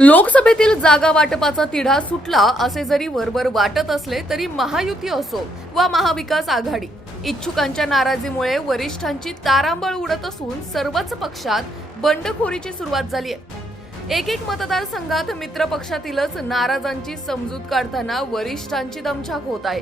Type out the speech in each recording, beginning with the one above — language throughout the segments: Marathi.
लोकसभेतील जागा वाटपाचा तिढा सुटला. असे जरी वरवर वाटत असले तरी महायुती असो वा महाविकास आघाडी. इच्छुकांच्या नाराजीमुळे वरिष्ठांची तारांबळ उडत असून सर्वच पक्षात बंडखोरीची सुरुवात झाली आहे. एक एक मतदारसंघात मित्र पक्षातीलच नाराजांची समजूत काढताना वरिष्ठांची दमछाक होत आहे.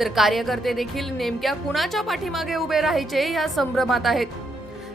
तर कार्यकर्ते देखील नेमक्या कुणाच्या पाठीमागे उभे राहायचे या संभ्रमात आहेत.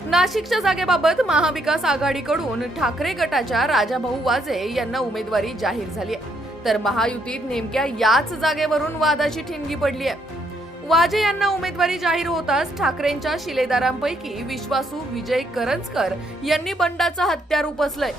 नाशिकच्या जागेबाबत महाविकास आघाडीकडून ठाकरे गटाच्या राजाभाऊ वाजे यांना उमेदवारी जाहीर झाली आहे. तर महायुतीत नेमक्या याच जागेवरून वादाची ठिणगी पडली आहे. वाजे यांना उमेदवारी जाहीर होताच ठाकरेंच्या शिलेदारांपैकी विश्वासू विजय करंजकर यांनी बंडाचं हत्यार उपसलंय.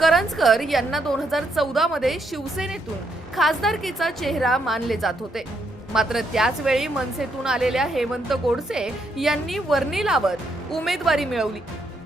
करंजकर यांना दोन हजार चौदा मध्ये शिवसेनेतून खासदारकीचा चेहरा मानले जात होते. मात्र त्याचवेळी मनसेतून आलेल्या हेमंत गोडसे यांनी वर्णी लावत उमेदवारी मिळवली.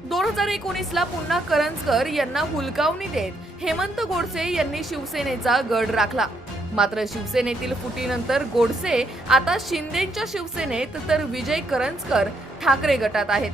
दोन हजार एकोणीसला पुन्हा करंजकर यांना हुलकावणी देत हेमंत गोडसे यांनी शिवसेनेचा गड राखला. मात्र शिवसेनेतील फुटीनंतर गोडसे आता शिंदेच्या शिवसेनेत तर विजय करंजकर ठाकरे गटात आहेत.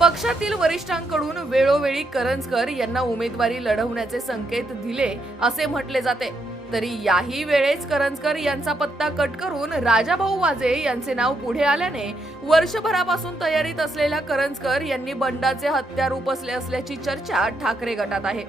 पक्षातील वरिष्ठांकडून वेळोवेळी करंजकर यांना उमेदवारी लढवण्याचे संकेत दिले असे म्हटले जाते. तरी याही वेळेस करंजकर यांचा पत्ता कट करून राजाभाऊ वाजे यांचे नाव पुढे आल्याने वर्षभरापासून तयारीत असलेल्या करंजकर यांनी बंडाचे हत्यार उपसले असल्याची चर्चा ठाकरे गटात आहे.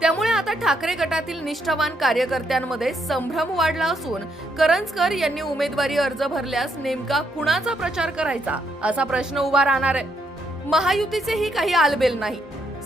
त्यामुळे आता ठाकरे गटातील निष्ठावान कार्यकर्त्यांमध्ये संभ्रम वाढला असून करंजकर यांनी उमेदवारी अर्ज भरल्यास नेमका कुणाचा प्रचार करायचा असा प्रश्न उभा राहणार आहे. महायुतीचेही काही आलबेल नाही.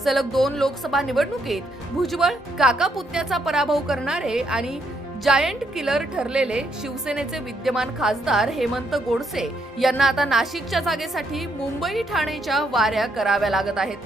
सलग दोन लोकसभा निवडणुकीत भुजबळ काका पुतण्याचा पराभव करणारे आणि जायंट किलर ठरलेले शिवसेनेचे विद्यमान खासदार हेमंत गोडसे यांना आता नाशिकच्या जागेसाठी मुंबई ठाणेच्या वाऱ्या कराव्या लागत आहेत.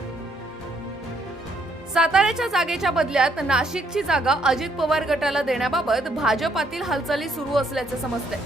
साताऱ्याच्या जागेच्या बदल्यात नाशिकची जागा अजित पवार गटाला देण्याबाबत भाजपातील हालचाली सुरू असल्याचे समजते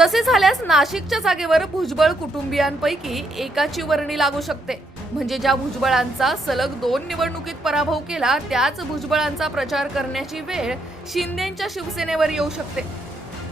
तसे झाल्यास नाशिकच्या जागेवर भुजबळ कुटुंबियांपैकी एकाची वर्णी लागू शकते. म्हणजे ज्या भुजबळांचा सलग दोन निवडणुकीत पराभव केला त्याच भुजबळांचा प्रचार करण्याची वेळ शिंदेच्या शिवसेनेवर येऊ शकते.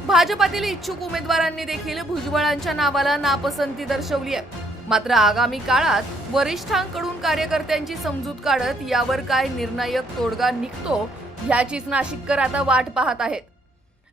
भाजपातील इच्छुक उमेदवारांनी देखील भुजबळांच्या नावाला नापसंती दर्शवली आहे मात्र आगामी काळात वरिष्ठांकडून कार्यकर्त्यांची समजूत काढत यावर काय निर्णायक तोडगा निघतो ह्याचीच नाशिककर आता वाट पाहत आहेत.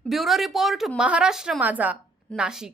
ब्युरो रिपोर्ट महाराष्ट्र माझा नाशिक.